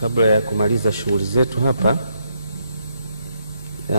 kabla ya kumaliza shughuli zetu hapa. Uh,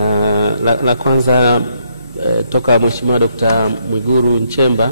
la, la kwanza uh, toka Mheshimiwa Dkt. Mwiguru Nchemba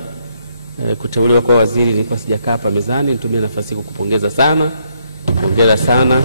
uh, kuteuliwa kwa waziri, nilikuwa sijakaa hapa mezani, nitumie nafasi hii kukupongeza sana, hongera sana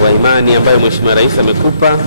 kwa imani ambayo Mheshimiwa Rais amekupa.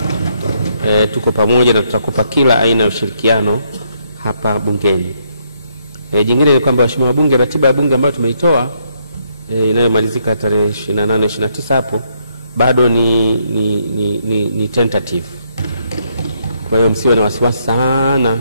E, tuko pamoja na tutakupa kila aina ya ushirikiano hapa bungeni. E, jingine ni kwamba waheshimiwa wabunge, ratiba ya bunge ambayo tumeitoa e, inayomalizika tarehe 28 29 hapo bado ni, ni, ni, ni, ni tentative. Kwa hiyo msiwe na wasiwasi sana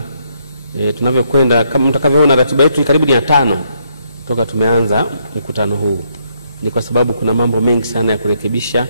e, tunavyokwenda kama mtakavyoona ratiba yetu karibu ni ya tano toka tumeanza mkutano huu. Ni kwa sababu kuna mambo mengi sana ya kurekebisha,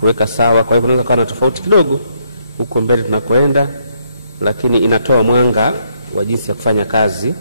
kuweka sawa. Kwa hiyo kunaweza kuwa na tofauti kidogo huko mbele tunakoenda, lakini inatoa mwanga wa jinsi ya kufanya kazi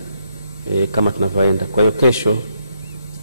e, kama tunavyoenda. Kwa hiyo kesho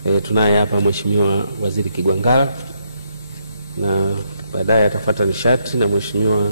e, tunaye hapa mweshimiwa Waziri Kigwangala na baadaye atafata nishati na mheshimiwa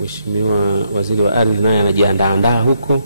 Mheshimiwa Waziri wa Ardhi naye anajiandaandaa huko,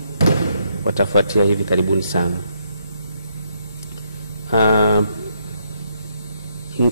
watafuatia hivi karibuni sana. Uh,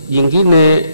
jingine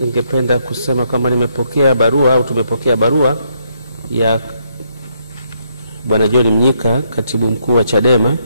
ningependa kusema kwamba nimepokea barua au tumepokea barua ya Bwana John Mnyika, katibu mkuu wa Chadema,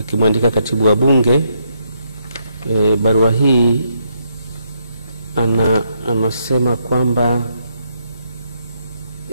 akimwandika katibu wa Bunge. E, barua hii ana, anasema kwamba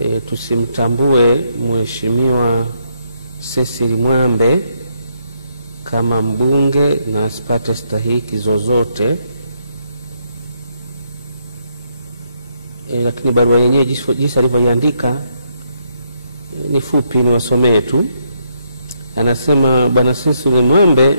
e, tusimtambue Mheshimiwa Cecil Mwambe kama mbunge na asipate stahiki zozote e, lakini barua yenyewe jinsi alivyoiandika e, ni fupi, niwasomee tu. anasema Bwana Cecil Mwambe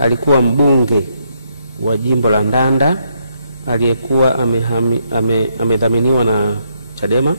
alikuwa mbunge wa jimbo la Ndanda aliyekuwa amedhaminiwa ame- ame na Chadema.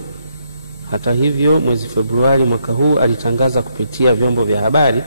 Hata hivyo, mwezi Februari mwaka huu alitangaza kupitia vyombo vya habari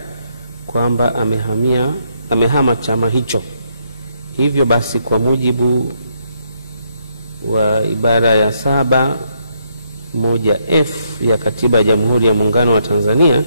kwamba amehamia amehama chama hicho. Hivyo basi, kwa mujibu wa ibara ya saba moja f ya katiba ya Jamhuri ya Muungano wa Tanzania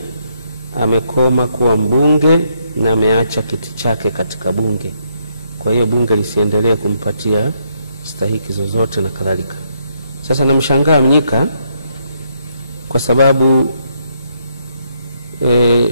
amekoma kuwa mbunge na ameacha kiti chake katika bunge. Kwa hiyo bunge lisiendelee kumpatia stahiki zozote na kadhalika. Sasa namshangaa Mnyika kwa sababu eh,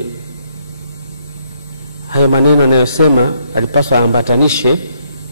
hayo maneno anayosema alipaswa aambatanishe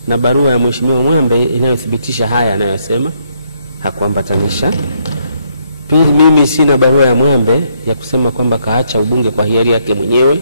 na barua ya Mheshimiwa Mwembe inayothibitisha haya anayosema, hakuambatanisha. Pili, mimi sina barua ya Mwembe ya kusema kwamba kaacha ubunge kwa hiari yake mwenyewe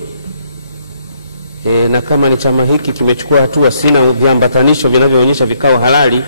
e, na kama ni chama hiki kimechukua hatua, sina viambatanisho vinavyoonyesha vikao halali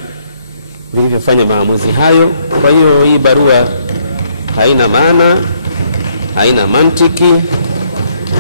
vilivyofanya maamuzi hayo. Kwa hiyo hii barua haina maana, haina mantiki,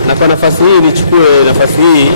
na kwa nafasi hii nichukue nafasi hii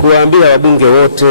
kuwaambia wabunge wote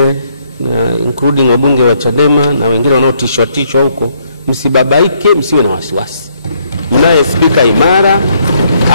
na including wabunge wa Chadema na wengine wanaotishwa tishwa huko, msibabaike, msiwe na wasiwasi. Mnaye spika imara,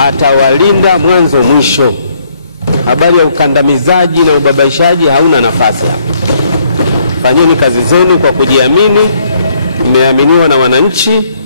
atawalinda mwanzo mwisho. Habari ya ukandamizaji na ubabaishaji hauna nafasi hapa. Fanyeni kazi zenu kwa kujiamini, mmeaminiwa na wananchi.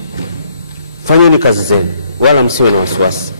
Fanyeni kazi zenu, wala msiwe na wasiwasi.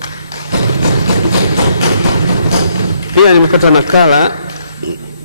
Pia nimepata nakala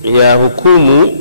ya hukumu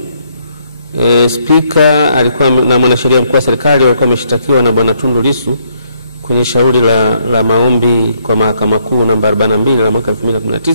e, spika alikuwa na mwanasheria mkuu wa serikali walikuwa wameshtakiwa na bwana Tundu Lissu kwenye shauri la, la maombi kwa mahakama kuu namba 42 la mwaka 2019.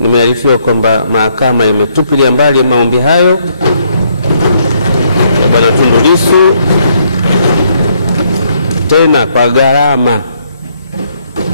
Nimearifiwa kwamba mahakama imetupilia mbali maombi hayo bwana Tundu Lissu tena kwa gharama.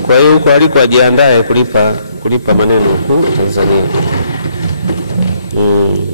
Kwa hiyo huko aliko ajiandae kulipa, kulipa maneno huku Tanzania. Mm.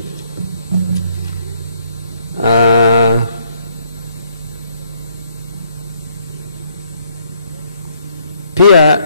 Pia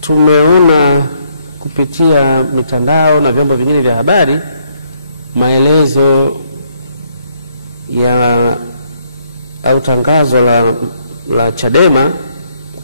tumeona kupitia mitandao na vyombo vingine vya habari maelezo ya au tangazo la, la Chadema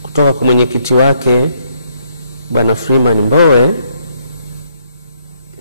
kutoka kwa mwenyekiti wake Bwana Freeman Mbowe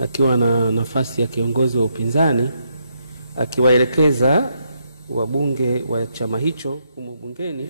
akiwa na nafasi ya kiongozi wa upinzani akiwaelekeza wabunge wa chama hicho humo bungeni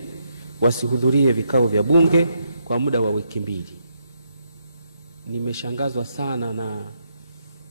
wasihudhurie vikao vya bunge kwa muda wa wiki mbili. Nimeshangazwa sana na,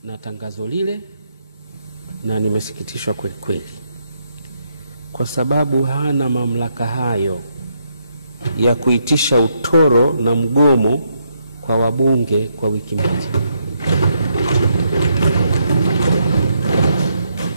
na tangazo lile na nimesikitishwa kweli kweli, kwa sababu hana mamlaka hayo ya kuitisha utoro na mgomo kwa wabunge kwa wiki mbili.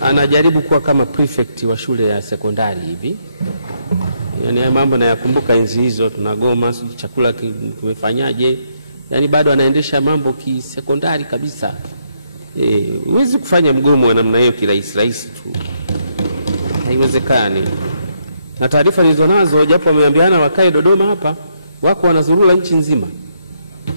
Anajaribu kuwa kama prefect wa shule ya sekondari hivi. Yani haya mambo nayakumbuka enzi hizo, tunagoma sijui chakula kimefanyaje, yani bado anaendesha mambo kisekondari kabisa. Eh, e, kufanya mgomo wa namna hiyo kirahisi rahisi tu, haiwezekani. Na taarifa nilizo nazo, japo wameambiana wakae Dodoma hapa, wako wanazurura nchi nzima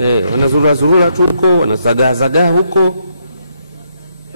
e, wanazurura zurura tu huko, wanazagaazagaa huko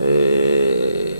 e,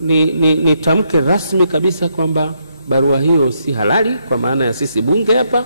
ni, ni, ni tamke rasmi kabisa kwamba barua hiyo si halali kwa maana ya sisi bunge hapa.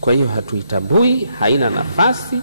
Kwa hiyo hatuitambui, haina nafasi.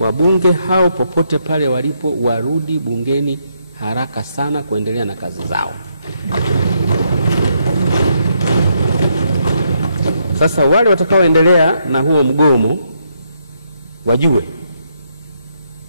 Wabunge hao popote pale walipo warudi bungeni haraka sana kuendelea na kazi zao. Sasa wale watakaoendelea na huo mgomo wajue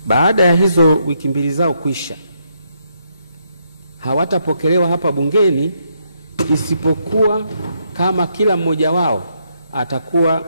baada ya hizo wiki mbili zao kuisha, hawatapokelewa hapa bungeni isipokuwa kama kila mmoja wao atakuwa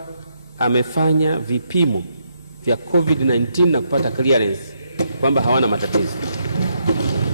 amefanya vipimo vya COVID-19 na kupata clearance kwamba hawana matatizo,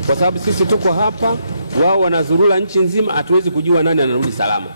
kwa sababu sisi tuko hapa, wao wanazurula nchi nzima, hatuwezi kujua nani anarudi salama.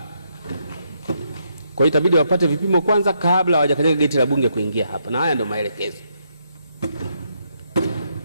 Kwa hiyo itabidi wapate vipimo kwanza kabla hawajakanyaga geti la bunge kuingia hapa, na haya ndio maelekezo.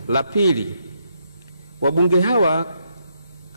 La pili, wabunge hawa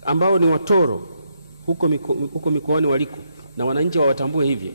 ambao ni watoro huko, miko, huko mikoani waliko na wananchi wawatambue hivyo.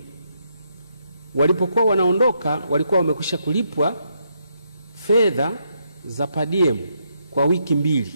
Walipokuwa wanaondoka, walikuwa wamekwisha kulipwa fedha za padiem kwa wiki mbili.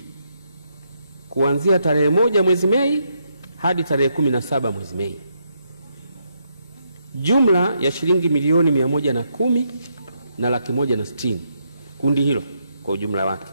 Kuanzia tarehe moja mwezi Mei hadi tarehe kumi na saba mwezi Mei, jumla ya shilingi milioni mia moja na kumi na laki moja na stini kundi hilo kwa ujumla wake.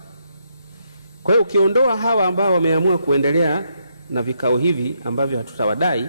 Kwa hiyo ukiondoa hawa ambao wameamua kuendelea na vikao hivi ambavyo hatutawadai,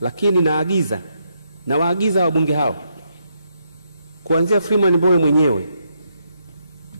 lakini naagiza na waagiza wabunge hao kuanzia Freeman Mbowe mwenyewe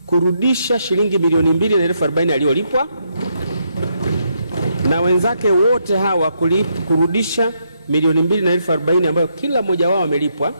kurudisha shilingi bilioni mbili na elfu arobaini aliyolipwa na wenzake wote hawa kurudisha milioni mbili na elfu arobaini ambayo kila mmoja wao amelipwa,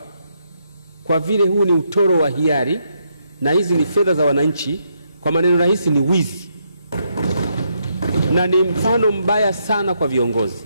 kwa vile huu ni utoro wa hiari na hizi ni fedha za wananchi. Kwa maneno rahisi, ni wizi na ni mfano mbaya sana kwa viongozi,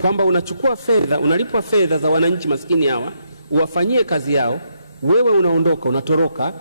kwamba unachukua fedha, unalipwa fedha za wananchi maskini hawa uwafanyie kazi yao, wewe unaondoka, unatoroka,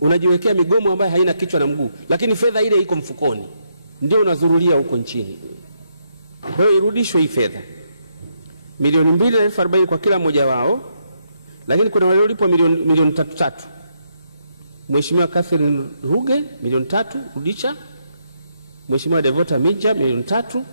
unajiwekea migomo ambayo haina kichwa na mguu, lakini fedha ile iko mfukoni, ndio unazurulia huko nchini. Kwa hiyo irudishwe hii fedha milioni mbili na elfu arobaini kwa kila mmoja wao, lakini kuna waliolipwa milioni, milioni tatu tatu. Mheshimiwa Catherine Ruge milioni tatu rudisha. Mheshimiwa Devota Mija milioni tatu.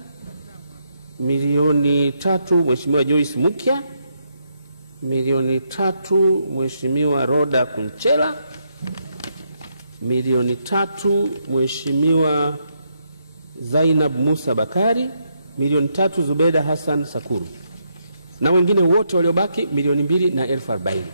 Milioni tatu Mheshimiwa Joyce Mukia. Milioni tatu Mheshimiwa Roda Kunchela. Milioni tatu Mheshimiwa Zainab Musa Bakari. Milioni tatu Zubeda Hassan Sakuru na wengine wote waliobaki milioni mbili na elfu arobaini.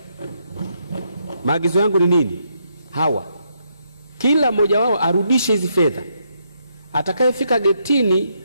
Maagizo yangu ni nini? Hawa kila mmoja wao arudishe hizi fedha. Atakayefika getini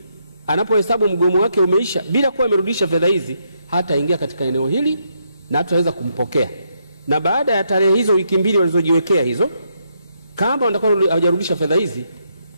anapohesabu mgomo wake umeisha bila kuwa amerudisha fedha hizi, hataingia katika eneo hili na hatutaweza kumpokea. Na baada ya tarehe hizo, wiki mbili walizojiwekea hizo, kama watakuwa hawajarudisha fedha hizi,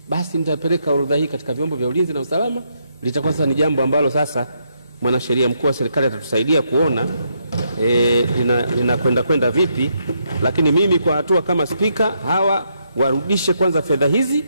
basi nitapeleka orodha hii katika vyombo vya ulinzi na usalama. Litakuwa sasa ni jambo ambalo sasa mwanasheria mkuu wa serikali atatusaidia kuona e, linakwenda kwenda vipi, lakini mimi kwa hatua kama spika, hawa warudishe kwanza fedha hizi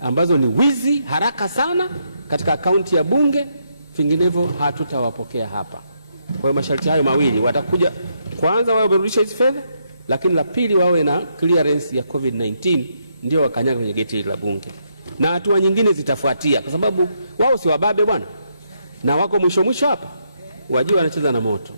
ambazo ni wizi haraka sana katika akaunti ya Bunge, vinginevyo hatutawapokea hapa. Kwa hiyo masharti hayo mawili, watakuja kwanza wawe wamerudisha hizi fedha, lakini la pili wawe na clearance ya COVID-19 ndio wakanyaga kwenye geti la Bunge, na hatua nyingine zitafuatia, kwa sababu wao si wababe bwana na wako mwisho mwisho hapa, wajua wanacheza na moto.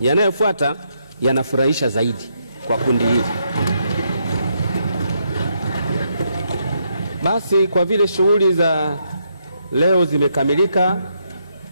Yanayofuata yanafurahisha zaidi kwa kundi hili. Basi kwa vile shughuli za leo zimekamilika,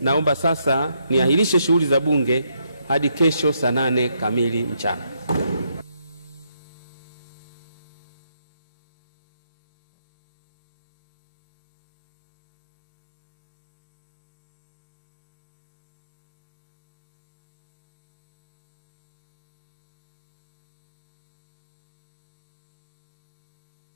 naomba sasa niahirishe shughuli za bunge hadi kesho saa nane kamili mchana.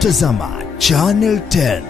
Kutazama Channel 10.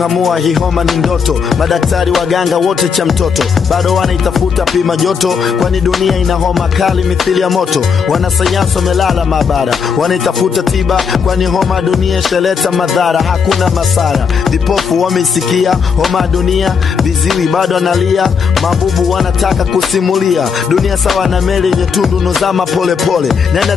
Kung'amua hii homa ni ndoto. Madaktari waganga wote cha mtoto. Bado wanaitafuta pima joto kwani dunia ina homa kali mithili ya moto. Wanasayansi wamelala maabara wanaitafuta tiba kwani homa dunia ishaleta madhara. Hakuna masara. Vipofu wameisikia homa dunia viziwi bado analia. Mabubu wanataka kusimulia. Dunia sawa na meli yenye tundu nozama polepole nenda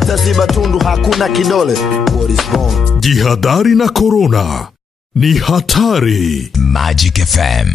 taziba tundu hakuna kidole. Jihadari? Na korona ni hatari. Magic FM.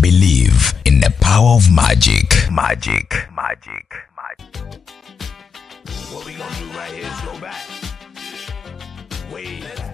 Believe in the power of magic. Magic. Magic. Magic. What we gonna do right here is go back. Way back.